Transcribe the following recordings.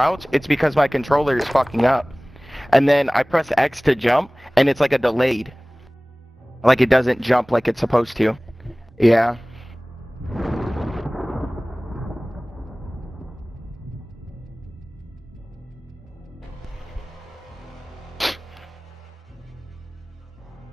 crouch, it's because my controller is fucking up. And then I press X to jump, and it's like a delayed. Like it doesn't jump like it's supposed to. Yeah.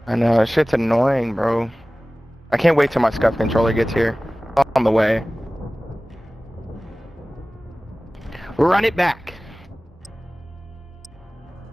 I know, that shit's annoying, bro. I can't wait till my SCUF controller gets here. On the way. Run it back.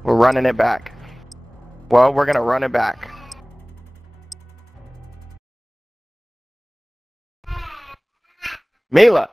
We're running it back. Well, we're gonna run it back. Mila!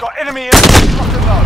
Got enemy in Lock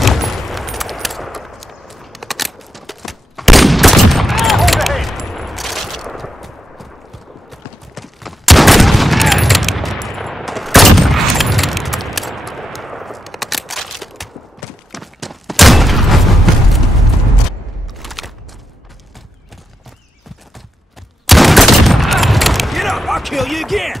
you again!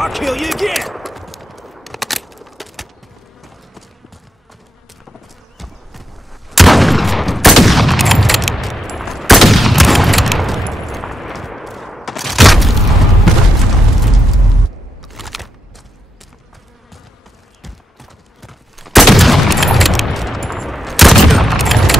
I'll kill you again!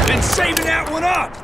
Been saving that one up!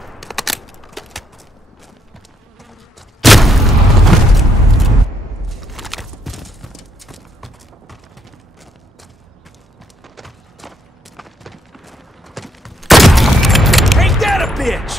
Ain't that a bitch?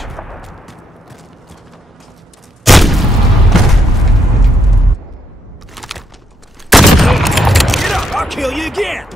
Get up, I'll kill you again!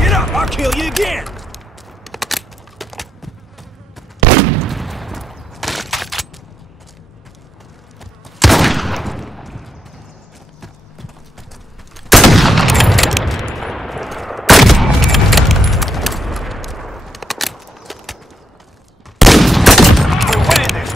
Get up, I'll kill you again!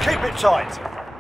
Keep it tight.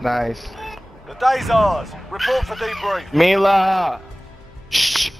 Nice. The day's ours. Report for debrief. Mila! Shh!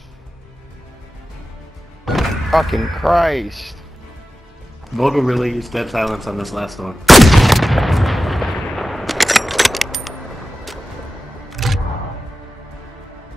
Fucking Christ. Vogel really used dead silence on this last one.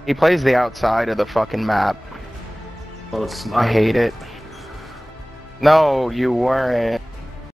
He plays the outside of the fucking map. Well, it's smart. I hate it. No, you weren't.